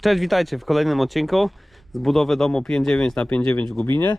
Cześć, witajcie w kolejnym odcinku z budowy domu 5.9 na 5.9 w Gubinie.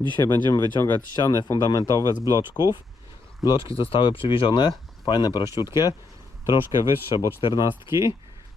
Dzisiaj będziemy wyciągać ściany fundamentowe z bloczków. Bloczki zostały przywiezione, fajne, prościutkie, troszkę wyższe, bo 14,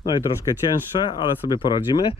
no i troszkę cięższe, ale sobie poradzimy.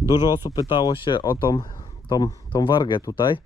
Dużo osób pytało się o tą, tą, tą wargę tutaj,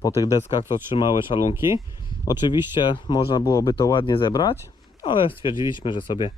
po tych deskach, co trzymały szalunki. Oczywiście można byłoby to ładnie zebrać, ale stwierdziliśmy, że sobie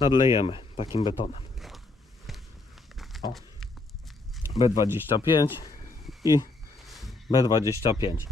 nadlejemy takim betonem. B25 i B25.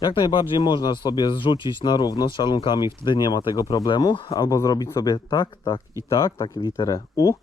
Jak najbardziej można sobie zrzucić na równo z szalunkami, wtedy nie ma tego problemu. Albo zrobić sobie tak, tak i tak, takie literę U,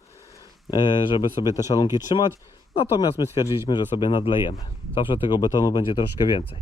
e, żeby sobie te szalunki trzymać. Natomiast my stwierdziliśmy, że sobie nadlejemy. Zawsze tego betonu będzie troszkę więcej.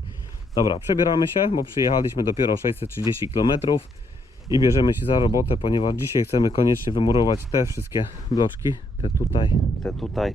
Dobra, przebieramy się, bo przyjechaliśmy dopiero 630 km i bierzemy się za robotę, ponieważ dzisiaj chcemy koniecznie wymurować te wszystkie bloczki, te tutaj, te tutaj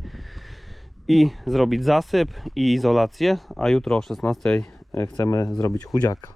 i zrobić zasyp i izolację, a jutro o 16 chcemy zrobić chudziaka.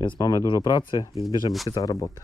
Więc mamy dużo pracy, więc bierzemy się za robotę.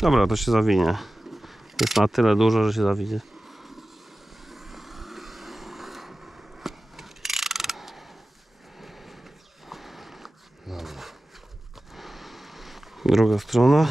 Dobra, to się zawinie. Jest na tyle dużo, że się zawinie. Druga strona.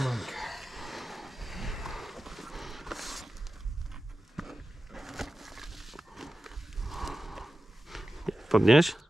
Podnieś.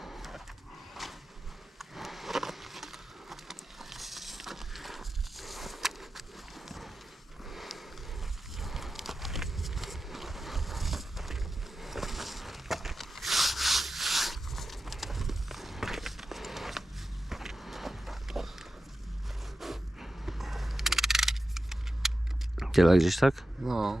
Tyle gdzieś, tak? No.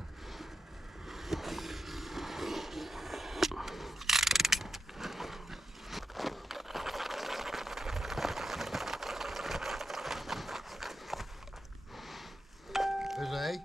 Wyżej.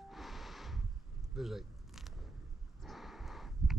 Wyżej.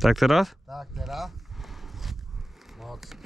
Tak teraz? Tak, teraz. Mocno.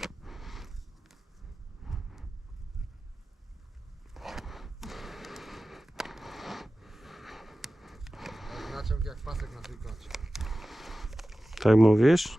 Tak Naciąg jak pasek na trójkącie. Tak mówisz?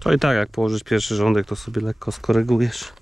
To i tak, jak położysz pierwszy rządek, to sobie lekko skorygujesz.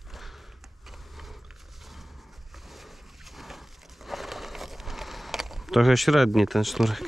Trochę średni ten sznurek.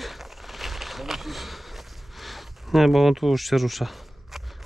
Nie, bo on tu już się rusza.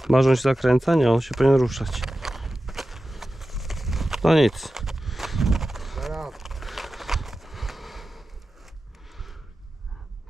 Marzą się zakręca? Nie, on się powinien ruszać. No nic.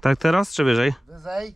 Tak teraz, czy wyżej? Wyżej.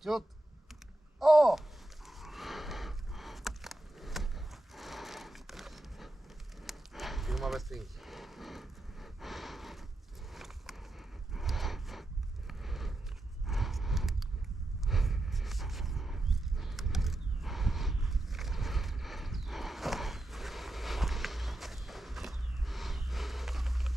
Ciut. O! Firma bez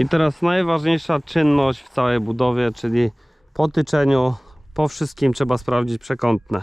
I teraz najważniejsza czynność w całej budowie, czyli po tyczeniu, po wszystkim trzeba sprawdzić przekątne.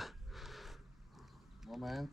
Moment.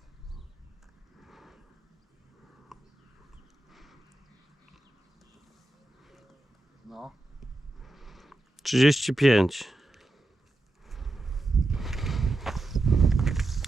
No. 35.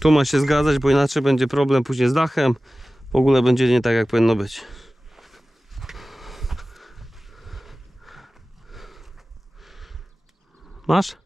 Tu ma się zgadzać, bo inaczej będzie problem później z dachem. W ogóle będzie nie tak jak powinno być. Masz?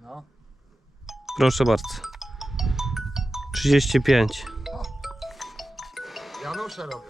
No. Proszę bardzo. 35. Janusze robią.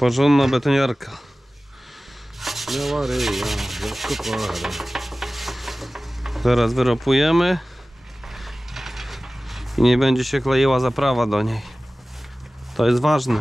Porządna betoniarka. Miała ryja, jak kopara. Zaraz wyropujemy. I nie będzie się kleiła zaprawa do niej. To jest ważne.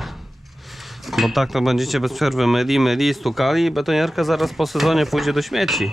Bo tak to będziecie bez przerwy myli, myli, stukali i betoniarka zaraz po sezonie pójdzie do śmieci.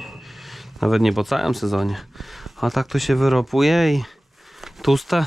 Nawet nie po całym sezonie. A tak to się wyropuje i tłuste.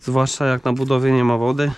Zwłaszcza jak na budowie nie ma wody.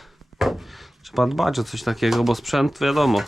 Trzeba dbać o coś takiego, bo sprzęt wiadomo.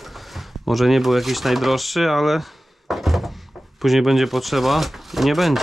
Może nie był jakiś najdroższy, ale później będzie potrzeba i nie będzie.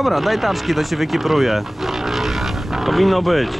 Dobra, daj taczki, to się wykipruje. Powinno być.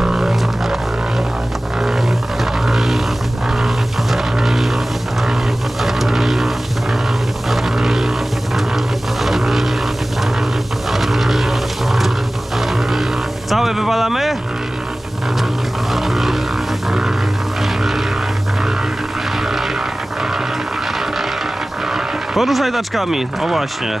Poruszaj taczkami, o właśnie.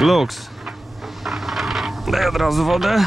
Lux. Daj od razu wodę.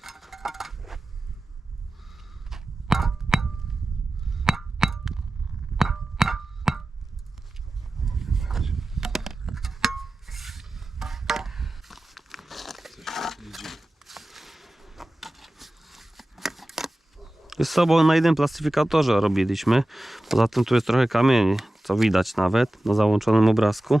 Z sobą na jednym plastyfikatorze robiliśmy. Poza tym tu jest trochę kamieni, co widać nawet na załączonym obrazku.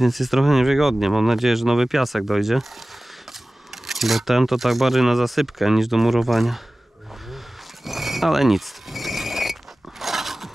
Więc jest trochę niewygodnie. Mam nadzieję, że nowy piasek dojdzie. Bo ten to tak bardziej na zasypkę niż do murowania. Ale nic.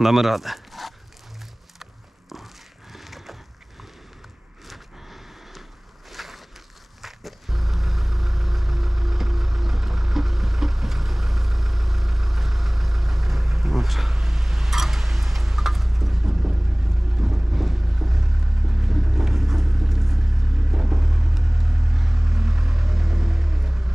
Damy radę.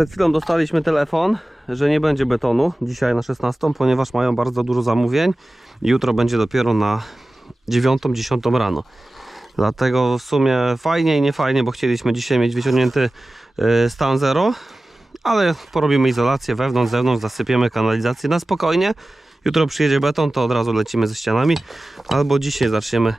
Przed chwilą dostaliśmy telefon, że nie będzie betonu dzisiaj na 16, ponieważ mają bardzo dużo zamówień. Jutro będzie dopiero na 9-10 rano. Dlatego w sumie fajnie i nie fajnie, bo chcieliśmy dzisiaj mieć wyciągnięty y, stan zero, ale porobimy izolację wewnątrz, zewnątrz, zasypiemy kanalizację na spokojnie. Jutro przyjedzie beton, to od razu lecimy ze ścianami, albo dzisiaj zaczniemy,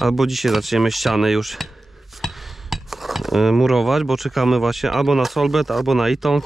albo dzisiaj zaczniemy ściany już murować, bo czekamy właśnie albo na solbet, albo na itong.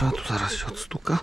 Dobra, tu zaraz się odstuka.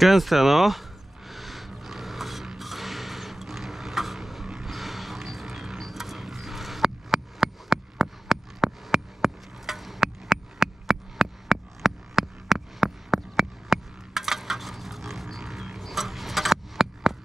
Gęste, no.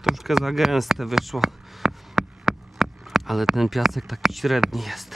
Troszkę za gęste wyszło. Ale ten piasek taki średni jest.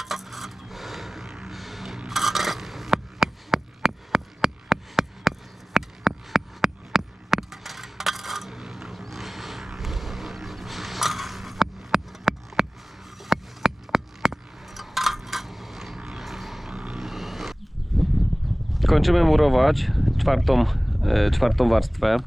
Kończymy murować czwartą, e, czwartą warstwę.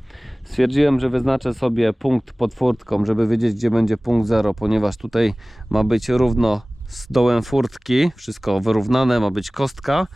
Stwierdziłem, że wyznaczę sobie punkt pod furtką, żeby wiedzieć, gdzie będzie punkt zero, ponieważ tutaj ma być równo z dołem furtki, wszystko wyrównane, ma być kostka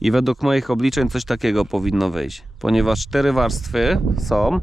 i według moich obliczeń coś takiego powinno wyjść, ponieważ cztery warstwy są.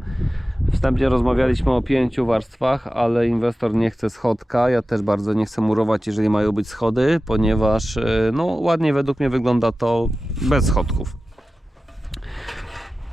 Wstępnie rozmawialiśmy o pięciu warstwach, ale inwestor nie chce schodka. Ja też bardzo nie chcę murować, jeżeli mają być schody, ponieważ e, no, ładnie według mnie wygląda to bez schodków.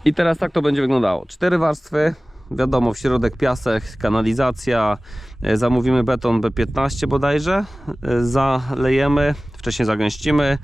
I teraz tak to będzie wyglądało. Cztery warstwy, wiadomo, w środek piasek, kanalizacja. E, Zamówimy beton B15 bodajże. E, Zalejemy, wcześniej zagęścimy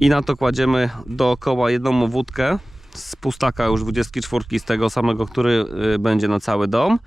i na to kładziemy dookoła jedną wódkę z pustaka już 24 z tego samego, który y, będzie na cały dom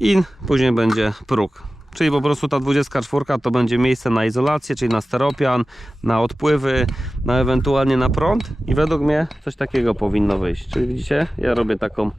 i później będzie próg. Czyli po prostu ta 24 to będzie miejsce na izolację, czyli na steropian, na odpływy, na ewentualnie na prąd i według mnie coś takiego powinno wyjść. Czyli widzicie, ja robię taką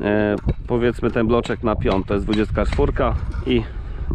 e, powiedzmy ten bloczek na piąt, to jest 24 i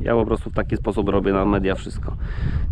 ja po prostu w taki sposób robię na media wszystko.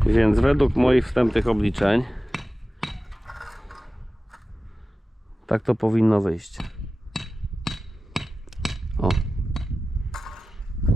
Więc według moich wstępnych obliczeń tak to powinno wyjść.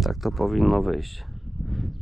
Tak to powinno wyjść.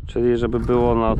Czyli żeby było na,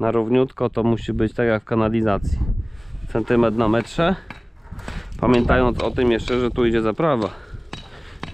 na równiutko, to musi być tak jak w kanalizacji. Centymetr na metrze. Pamiętając o tym jeszcze, że tu idzie zaprawa.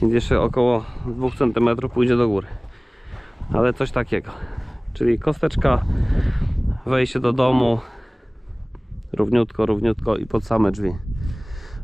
Więc jeszcze około 2 cm pójdzie do góry. Ale coś takiego. Czyli kosteczka, wejście do domu, równiutko, równiutko i pod same drzwi.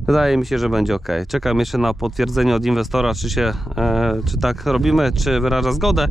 Wydaje mi się, że będzie ok. Czekam jeszcze na potwierdzenie od inwestora, czy się, e, czy tak robimy, czy wyraża zgodę.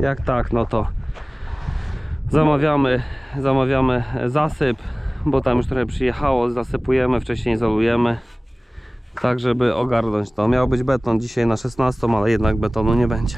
Jak tak, no to zamawiamy, zamawiamy zasyp, bo tam już trochę przyjechało, zasypujemy, wcześniej izolujemy. Tak, żeby ogarnąć to. Miał być beton dzisiaj na 16, ale jednak betonu nie będzie.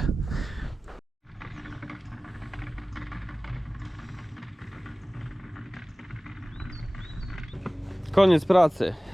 Koniec pracy.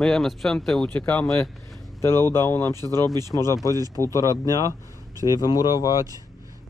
Myjemy sprzęty, uciekamy. Tyle udało nam się zrobić, można powiedzieć, półtora dnia, czyli wymurować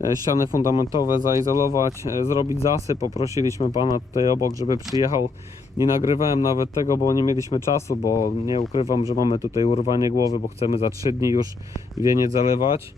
e, ściany fundamentowe, zaizolować, e, zrobić zasyp. Poprosiliśmy pana tutaj obok, żeby przyjechał. Nie nagrywałem nawet tego, bo nie mieliśmy czasu, bo nie ukrywam, że mamy tutaj urwanie głowy, bo chcemy za 3 dni już wieniec zalewać.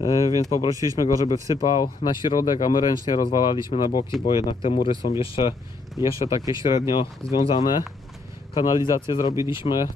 E, Więc poprosiliśmy go, żeby wsypał na środek, a my ręcznie rozwalaliśmy na boki, bo jednak te mury są jeszcze, jeszcze takie średnio związane kanalizację zrobiliśmy.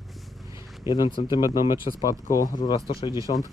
1 cm na metrze spadku, rura 160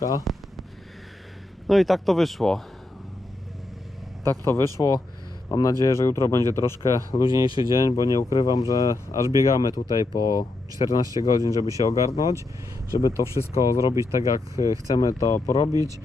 no i tak to wyszło. Tak to wyszło. Mam nadzieję, że jutro będzie troszkę luźniejszy dzień, bo nie ukrywam, że aż biegamy tutaj po 14 godzin, żeby się ogarnąć, żeby to wszystko zrobić tak jak chcemy to porobić.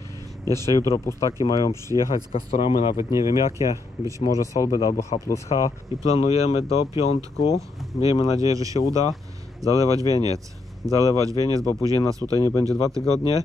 Jeszcze jutro pustaki mają przyjechać z Castoramy, nawet nie wiem jakie, być może Solbed albo H plus H. I planujemy do piątku, miejmy nadzieję, że się uda, zalewać wieniec. Zalewać wieniec, bo później nas tutaj nie będzie dwa tygodnie.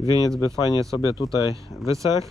Wieniec by fajnie sobie tutaj wysechł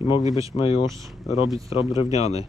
i moglibyśmy już robić strop drewniany.